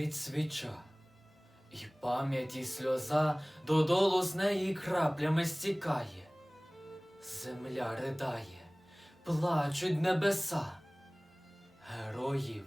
Горить свіча, і пам'яті сльоза додолу з неї краплями стікає. Земля ридає, плачуть небеса. Героїв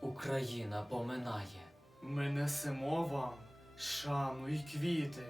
Україна поминає. Ми несемо вам шану й квіти,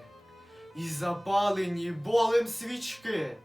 і запалені болем свічки.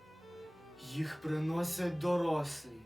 Їх приносять дорослі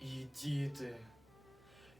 і діти,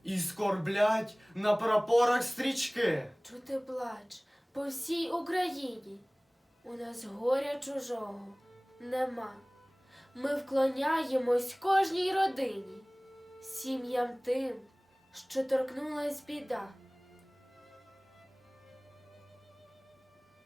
і скорблять на прапорах стрічки. Чути плач по всій Україні. У нас горя чужого нема. Ми вклоняємось кожній родині, сім'ям тим, що торкнулась біда.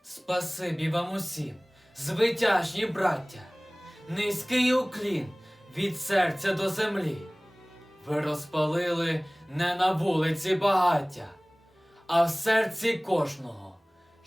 Спасибі вам усім, звитяжні браття, низький уклін від серця до землі. Ви розпалили не на вулиці багаття, а в серці кожного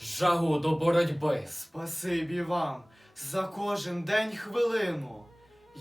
жагу до боротьби. Спасибі вам за кожен день хвилину,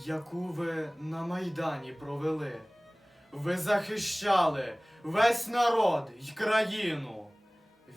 яку ви на Майдані провели. Ви захищали весь народ й країну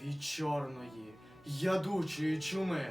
від чорної, ядучої чуми.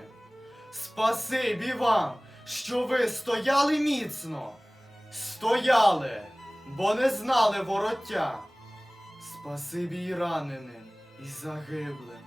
Спасибі вам, що ви стояли міцно, стояли, бо не знали вороття. Спасибі й раненим, і загиблим,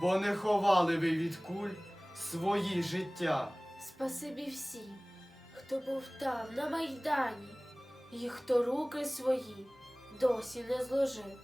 бо не ховали ви від куль свої життя. Спасибі всім, хто був там, на Майдані, і хто руки свої досі не зложив.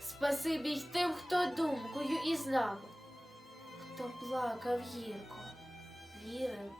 Спасибі й тим, хто думкою із нами, хто плакав гірко, вірив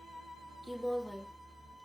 і молив.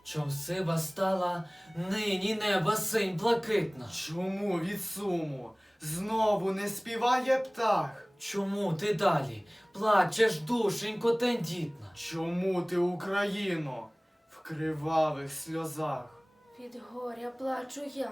Чом сива стала нині неба синь блакитна? Чому від суму знову не співає птах? Чому ти далі плачеш, душенько тендітна? Чому ти, Україно, в кривавих сльозах? Від горя плачу я,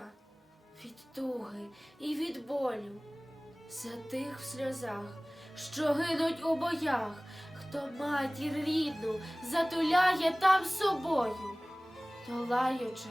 від туги і від болю, за тих в сльозах, що гинуть у боях, хто матір рідну затуляє там собою, долаючи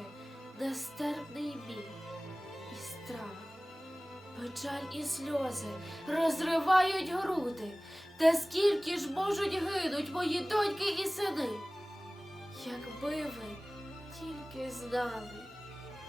нестерпний біль і страх. Печаль і сльози розривають груди, та скільки ж можуть гинуть мої доньки і сини, якби ви тільки знали,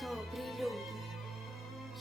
добрі люди,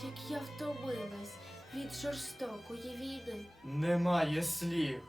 як я втомилась від жорстокої війни. Немає слів,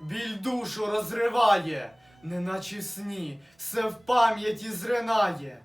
біль душу розриває, неначе сні все в пам'яті зринає.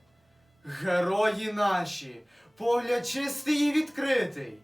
Герої наші, погляд чистий і відкритий,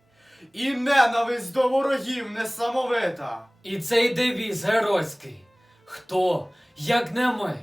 і ненависть до ворогів несамовита. І цей девіз геройський. Хто, як не ми,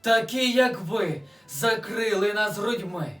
такі, як ви, закрили нас грудьми.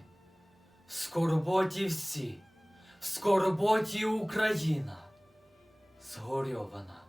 В скорботі всі, в скорботі Україна, згорьована,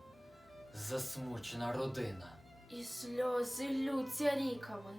засмучена родина. І сльози лються ріками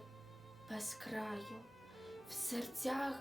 без краю. В серцях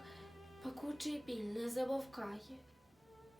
пекучий біль не замовкає.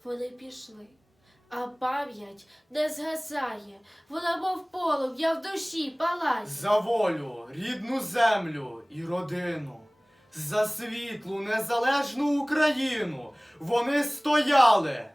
Вони пішли, а пам'ять не згасає. Вона, мов полум'я в душі палає. За волю, рідну землю і родину, за світлу незалежну Україну вони стояли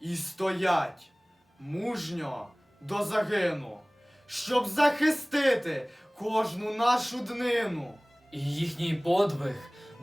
і стоять мужньо до загину, щоб захистити кожну нашу днину. І їхній подвиг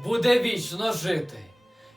буде вічно жити.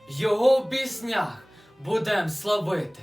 Його в піснях будем славити.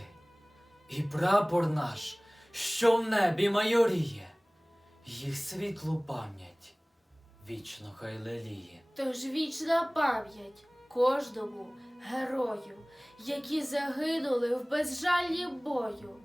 І прапор наш, що в небі майоріє, їх світлу пам'ять вічно хай леліє. Тож вічна пам'ять кожному герою, які загинули в безжальнім бою,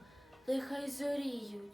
нехай зоріють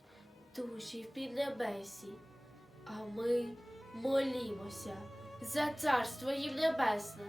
душі в піднебесі, а ми молімося за царство їм небесне.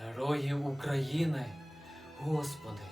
Героїв України, Господи,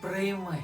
прийми,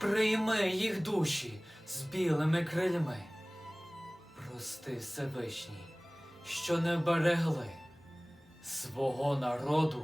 прийми їх душі з білими крильми. Прости Всевишній, що не берегли свого народу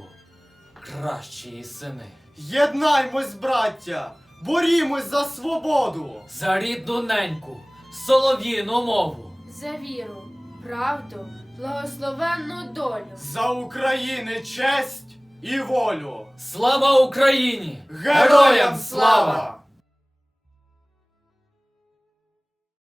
кращі сини. Єднаймось, браття, борімось за свободу. За рідну неньку, солов'їну мову. За віру, правду, благословенну долю. За України честь і волю. Слава Україні! Героям слава!